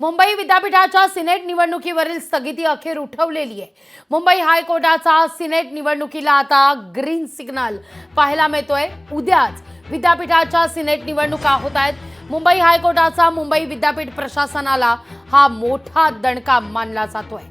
मुंबई विद्यापीठाच्या सिनेट निवडणुकीवरील स्थगिती अखेर उठवलेली आहे. मुंबई हायकोर्टाचा सिनेट निवडणुकीला आता ग्रीन सिग्नल पाहायला मिळतोय. उद्याच विद्यापीठाच्या सिनेट निवडणुका होत आहेत. मुंबई हायकोर्टाचा मुंबई विद्यापीठ प्रशासनाला हा मोठा दणका मानला जातोय.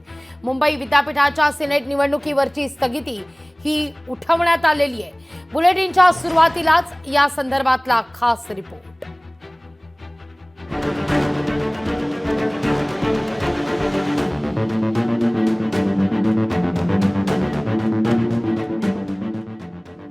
मुंबई विद्यापीठाच्या सिनेट निवडणुकीवरची स्थगिती ही उठवण्यात आलेली आहे. बुलेटिनच्या सुरुवातीलाच या संदर्भातला खास रिपोर्ट.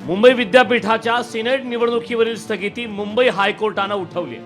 मुंबई विद्यापीठाच्या सिनेट निवडणुकीवरील स्थगिती मुंबई हायकोर्टानं उठवली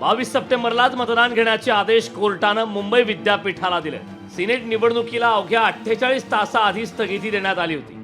बावीस सप्टेंबरलाच मतदान घेण्याचे आदेश कोर्टानं मुंबई विद्यापीठाला दिले. सिनेट निवडणुकीला अवघ्या अठ्ठेचाळीस तासाआधी स्थगिती देण्यात आली होती.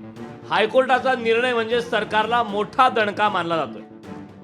हायकोर्टाचा निर्णय म्हणजे सरकारला मोठा दणका मानला जातोय.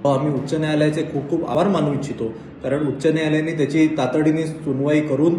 आम्ही उच्च न्यायालयाचे खूप खूप आभार मानू इच्छितो. कारण उच्च न्यायालयाने त्याची तातडीने सुनवाई करून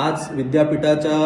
आज विद्यापीठाच्या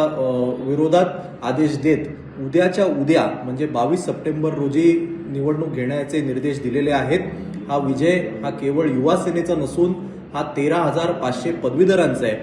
विरोधात आदेश देत उद्याच्या उद्या म्हणजे बावीस सप्टेंबर रोजी निवडणूक घेण्याचे निर्देश दिलेले आहेत. हा विजय हा केवळ युवा सेनेचा नसून हा तेरा हजार पाचशे पदवीधरांचा आहे.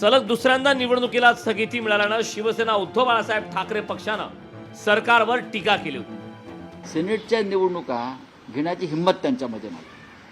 सलग दुसऱ्यांदा निवडणुकीला स्थगिती मिळाल्यानं शिवसेना उद्धव बाळासाहेब ठाकरे पक्षानं सरकारवर टीका केली होती. सिनेटच्या निवडणुका घेण्याची हिंमत त्यांच्यामध्ये नाही.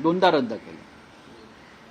दोनदा रद्द केलं.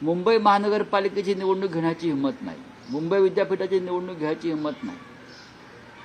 मुंबई महानगरपालिकेची निवडणूक घेण्याची हिंमत नाही. मुंबई विद्यापीठाची निवडणूक घ्यायची हिंमत नाही.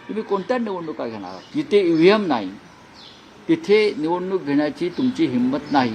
तुम्ही कोणत्या निवडणुका घेणार? जिथे ईव्हीएम नाही तिथे निवडणूक घेण्याची तुमची हिंमत नाही.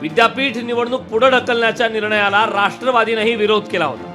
विद्यापीठ निवडणूक पुढे ढकलण्याच्या निर्णयाला राष्ट्रवादीनेही विरोध केला होता.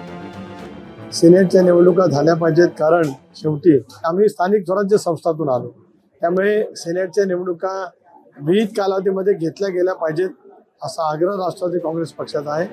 सिनेटच्या निवडणुका झाल्या पाहिजेत कारण शेवटी आम्ही स्थानिक स्वराज्य संस्थातून आलो. त्यामुळे सिनेटच्या निवडणुका विविध कालावधीमध्ये घेतल्या गेल्या पाहिजेत असा आग्रह राष्ट्रवादी काँग्रेस पक्षाचा आहे.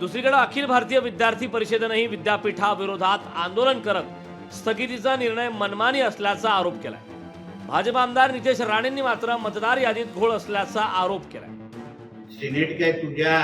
दुसरीकडे अखिल भारतीय विद्यार्थी परिषदेनंही विद्यापीठाविरोधात आंदोलन करत स्थगितीचा निर्णय मनमानी असल्याचा आरोप केलाय. भाजप आमदार नितेश राणेंनी मात्र मतदार यादीत घोळ असल्याचा आरोप केलाय. सिनेट काय तुझ्या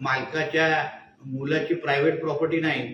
मालकाच्या मुलाची प्रायव्हेट प्रॉपर्टी नाही.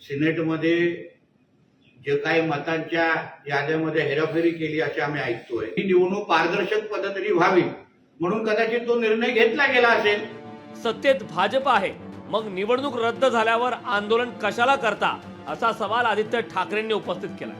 सिनेटमध्ये जे काही मतांच्या याद्यामध्ये हेराफेरी केली अशी आम्ही ऐकतोय. ही निवडणूक पारदर्शक पद्धतीने व्हावी म्हणून कदाचित तो निर्णय घेतला गेला असेल. सत्तेत भाजप आहे. मग निवडणूक रद्द झाल्यावर आंदोलन कशाला करता असा सवाल आदित्य ठाकरेंनी उपस्थित केला.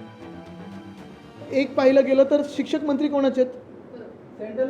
एक पाहिलं गेलं तर शिक्षक मंत्री कोणाचे आहेत?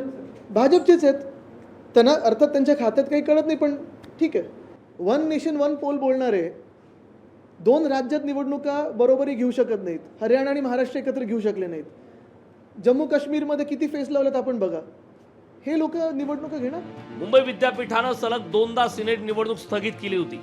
भाजपचेच आहेत. त्यांना अर्थात त्यांच्या खात्यात काही कळत नाही पण ठीक आहे. वन नेशन वन पोल बोलणारे दोन राज्यात निवडणुका बरोबरी घेऊ शकत नाहीत. हरियाणा आणि महाराष्ट्र एकत्र घेऊ शकले नाहीत. जम्मू काश्मीरमध्ये किती फेस लावलेत आपण बघा. हे लोक निवडणुका घेणार? मुंबई विद्यापीठानं सलग दोनदा सिनेट निवडणूक स्थगित केली होती.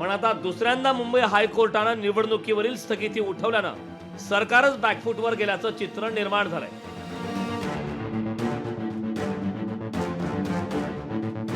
पण आता दुसऱ्यांदा मुंबई हायकोर्टानं निवडणुकीवरील स्थगिती उठवल्यानं सरकारच बॅकफूटवर गेल्याचं चित्र निर्माण झालंय.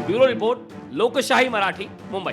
ब्युरो रिपोर्ट लोकशाही मराठी मुंबई.